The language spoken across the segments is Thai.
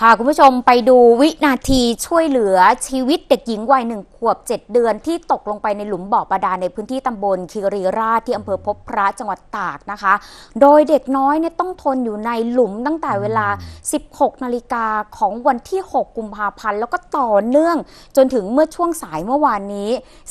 พาคุณผู้ชมไปดูวินาทีช่วยเหลือชีวิตเด็กหญิงวัยหนึ่งขวบ 7 เดือนที่ตกลงไปในหลุมบ่อบาดาลในพื้นที่ตำบลคีรีราชที่อำเภอพบพระจังหวัดตากนะคะ โดยเด็กน้อยเนี่ยต้องทนอยู่ในหลุมตั้งแต่เวลา 16 นาฬิกาของวันที่ 6 กุมภาพันธ์แล้วก็ต่อเนื่องจนถึงเมื่อช่วงสายเมื่อวานนี้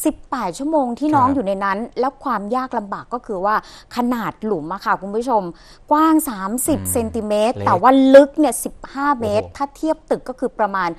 18 ชั่วโมงที่น้องครับอยู่ในนั้น แล้วความยากลำบากก็คือว่าขนาดหลุมอะค่ะคุณผู้ชม กว้าง 30 เซนติเมตรเล็กแต่ว่าลึกเนี่ย 15 เมตรโอ้โหถ้าเทียบตึกก็คือประมาณ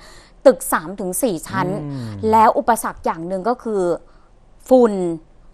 ตึก3-4ชั้นอืมแล้วอุปสรรคอย่างหนึ่งก็คือฝุ่น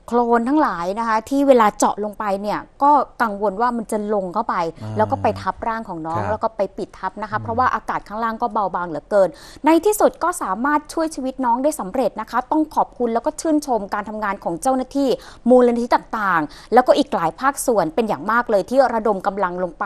โคลนทั้งหลายนะคะที่เวลาเจาะลงไปเนี่ยก็กังวลว่ามันจะลงเข้าไปอ่าแล้วก็ไปทับร่างของน้อง ครับ แล้วก็ไปปิดทับนะคะ เพราะว่าอากาศข้างล่างก็เบาบางเหลือเกิน ในที่สุดก็สามารถช่วยชีวิตน้องได้สำเร็จนะคะ ต้องขอบคุณแล้วก็ชื่นชมการทำงานของเจ้าหน้าที่ มูลนิธิต่างๆ แล้วก็อีกหลายภาคส่วนเป็นอย่างมากเลยที่ระดมกำลังลงไป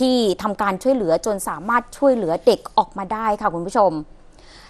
ที่ทำการช่วยเหลือจนสามารถช่วยเหลือเด็กออกมาได้ค่ะคุณผู้ชม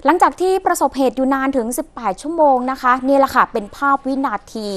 หลังจากที่ประสบเหตุอยู่นานถึง 18 ชั่วโมงนะคะนี่แหละค่ะเป็นภาพวินาที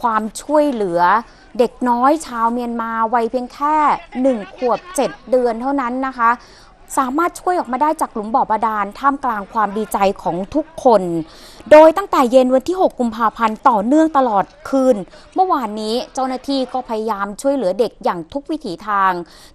ความช่วยเหลือเด็กน้อยชาวเมียนมาวัยเพียงแค่ 1 ขวบ 7 เดือนเท่านั้นนะคะ สามารถช่วยออกมาได้จากหลุมบ่อบาดาลท่ามกลางความดีใจของทุกคน โดยตั้งแต่เย็นวันที่ 6 กุมภาพันธ์ต่อเนื่องตลอดคืน เมื่อวานนี้เจ้าหน้าที่ก็พยายามช่วยเหลือเด็กอย่างทุกวิถีทาง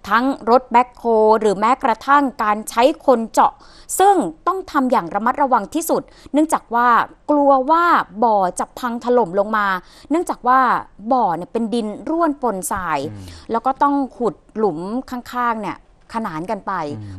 ทั้งรถแบ็คโฮหรือแม้กระทั่งการใช้คนเจาะ ซึ่งต้องทำอย่างระมัดระวังที่สุด เนื่องจากว่ากลัวว่าบ่อจะพังถล่มลงมา เนื่องจากว่าบ่อเนี่ยเป็นดินร่วนปนทราย แล้วก็ต้องขุดหลุมข้างๆเนี่ย ขนานกันไป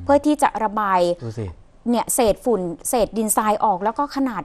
เพื่อที่จะระบายดูสิเนี่ยเศษฝุ่นเศษดินทรายออกแล้วก็ขนาด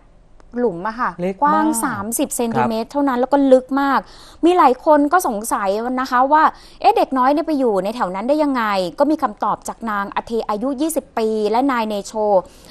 หลุมอะค่ะเล็กมากกว้าง 30 เซนติเมตรเท่านั้นแล้วก็ลึกมาก มีหลายคนก็สงสัยนะคะว่าเอ๊ะเด็กน้อยเนี่ยไปอยู่ในแถวนั้นได้ยังไง ก็มีคำตอบจากนางอเทอายุ 20 ปี และนายเนโช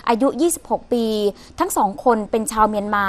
อายุ 26 ปี ทั้งสองคนเป็นชาวเมียนมา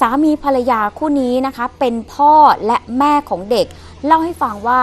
สามีภรรยาคู่นี้นะคะ เป็นพ่อและแม่ของเด็ก เล่าให้ฟังว่า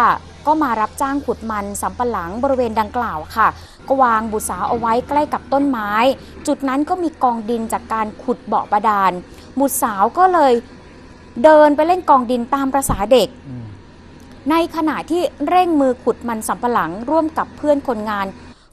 ก็มารับจ้างขุดมันสำปะหลังบริเวณดังกล่าวค่ะ ก็วางบุษาเอาไว้ใกล้กับต้นไม้ จุดนั้นก็มีกองดินจากการขุดเบาะบาดาล บุตรสาวก็เลยเดินไปเล่นกองดินตามประษาเด็ก ในขณะที่เร่งมือขุดมันสำปะหลังร่วมกับเพื่อนคนงาน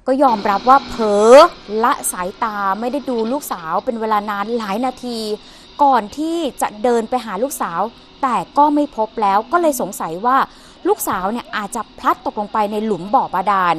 ก็ยอมรับว่าเผลอละสายตาไม่ได้ดูลูกสาวเป็นเวลานานหลายนาที ก่อนที่จะเดินไปหาลูกสาว แต่ก็ไม่พบแล้วก็เลยสงสัยว่า ลูกสาวเนี่ยอาจจะพลัดตกลงไปในหลุมบ่อบาดาล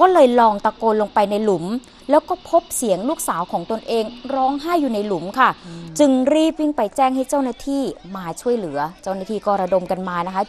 ก็เลยลองตะโกนลงไปในหลุม แล้วก็พบเสียงลูกสาวของตนเองร้องไห้อยู่ในหลุมค่ะ จึงรีบวิ่งไปแจ้งให้เจ้าหน้าที่มาช่วยเหลือ เจ้าหน้าที่ก็ระดมกันมานะคะ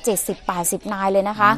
70-80 นายเลยนะคะ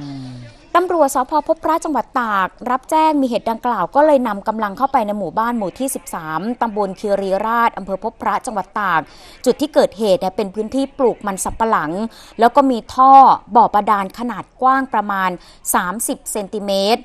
ตำรวจสพพบพระจังหวัดตาก รับแจ้งมีเหตุดังกล่าวก็เลยนำกำลังเข้าไปในหมู่บ้านหมู่ที่ 13 ตำบลคีรีราชอำเภอพบพระจังหวัดตาก จุดที่เกิดเหตุเนี่ยเป็นพื้นที่ปลูกมันสับปะหลัง แล้วก็มีท่อบ่อประดานขนาดกว้างประมาณ 30 เซนติเมตร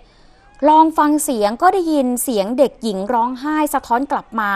ลองฟังเสียงก็ได้ยินเสียงเด็กหญิงร้องไห้สะท้อนกลับมา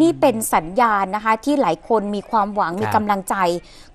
นี่เป็นสัญญาณนะคะ ที่หลายคนมีความหวังครับมีกำลังใจ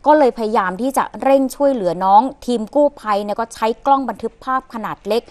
ก็เลยพยายามที่จะเร่งช่วยเหลือน้อง ทีมกู้ภัยเนี่ยก็ใช้กล้องบันทึกภาพขนาดเล็ก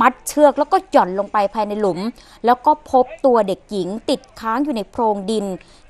มัดเชือกแล้วก็หย่อนลงไปภายในหลุม แล้วก็พบตัวเด็กหญิงติดค้างอยู่ในโพรงดิน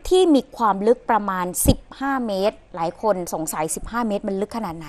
ที่มีความลึกประมาณ 15 เมตร หลายคนสงสัย 15 เมตรมันลึกขนาดไหน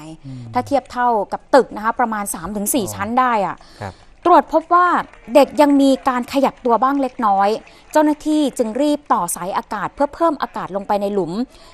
ถ้าเทียบเท่ากับตึกนะคะประมาณ 3-4 ชั้นได้อะครับ ตรวจพบว่าเด็กยังมีการขยับตัวบ้างเล็กน้อย เจ้าหน้าที่จึงรีบต่อสายอากาศเพื่อเพิ่มอากาศลงไปในหลุม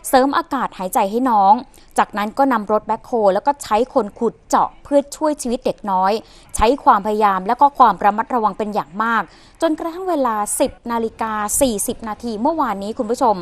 เสริมอากาศหายใจให้น้อง จากนั้นก็นำรถแบ็คโฮแล้วก็ใช้คนขุดเจาะเพื่อช่วยชีวิตเด็กน้อย ใช้ความพยายามและก็ความระมัดระวังเป็นอย่างมาก จนกระทั่งเวลา 10นาฬิกา40 นาทีเมื่อวานนี้คุณผู้ชม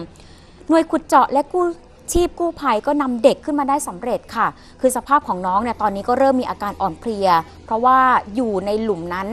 หน่วยขุดเจาะและกู้ ชีพกู้ภัยก็นำเด็กขึ้นมาได้สำเร็จค่ะ คือสภาพของน้องเนี่ยตอนนี้ก็เริ่มมีอาการอ่อนเพลีย เพราะว่าอยู่ในหลุมนั้น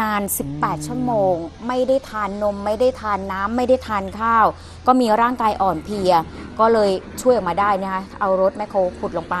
นาน 18 ชั่วโมง ไม่ได้ทานนม ไม่ได้ทานน้ำ ไม่ได้ทานข้าว ก็มีร่างกายอ่อนเพลีย ก็เลยช่วยออกมาได้นะคะ เอารถแมคโครขุดลงไป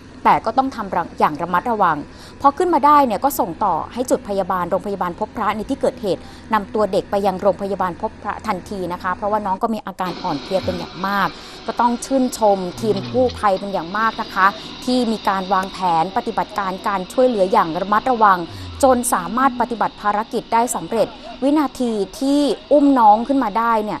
แต่ก็ต้องทำอย่างระมัดระวัง พอขึ้นมาได้เนี่ยก็ส่งต่อให้จุดพยาบาลโรงพยาบาลพบพระในที่เกิดเหตุนำตัวเด็กไปยังโรงพยาบาลพบพระทันทีนะคะ เพราะว่าน้องก็มีอาการอ่อนเพลียเป็นอย่างมาก ก็ต้องชื่นชมทีมกู้ภัยเป็นอย่างมากนะคะ ที่มีการวางแผนปฏิบัติการการช่วยเหลืออย่างระมัดระวัง จนสามารถปฏิบัติภารกิจได้สำเร็จ วินาทีที่อุ้มน้องขึ้นมาได้เนี่ย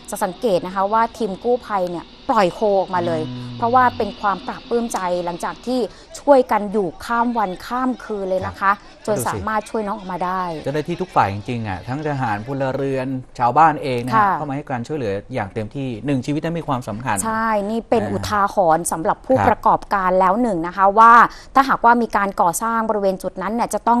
จะสังเกตนะคะว่าทีมกู้ภัยเนี่ย ปล่อยโคออกมาเลยอืมเพราะว่าเป็นความปราบปลื้มใจหลังจากที่ช่วยกันอยู่ข้ามวันข้ามคืนเลยนะคะ จนก็ดูสิสามารถช่วยน้องออกมาได้เจ้าหน้าที่ทุกฝ่ายจริงๆอะทั้งทหารพลเรือนชาวบ้านเองนะฮะค่ะเข้ามาให้การช่วยเหลืออย่างเต็มที่หนึ่งชีวิตนั้นมีความสำคัญ ใช่ นี่เป็นอ่าอุทาหรณ์สำหรับผู้ครับประกอบการแล้วหนึ่งนะคะว่าถ้าหากว่ามีการก่อสร้างบริเวณจุดนั้นเนี่ยจะต้อง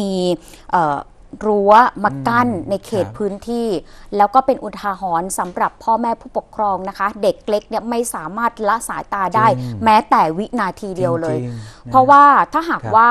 มีเอ่อ รั้วมากั้นในเขตครับพื้นที่ แล้วก็เป็นอุทาหรณ์สำหรับพ่อแม่ผู้ปกครองนะคะ เด็กเล็กเนี่ยไม่สามารถละสายตาได้จริงแม้แต่วินาทีเดียวเลยจริงๆนเพราะว่าถ้าหากครับว่า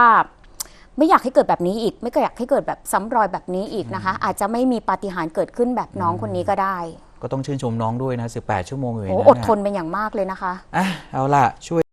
ไม่อยากให้เกิดแบบนี้อีก ไม่อยากให้เกิดแบบซ้ำรอยแบบนี้อีกนะคะ อาจจะไม่มีปาฏิหาริย์เกิดขึ้นแบบน้องคนนี้ก็ได้ ก็ต้องชื่นชมน้องด้วยนะ 18 ชั่วโมงอยู่ในโอ้นั้นอดทนน่ะเป็นอย่างมากเลยนะคะอะเอาล่ะช่วย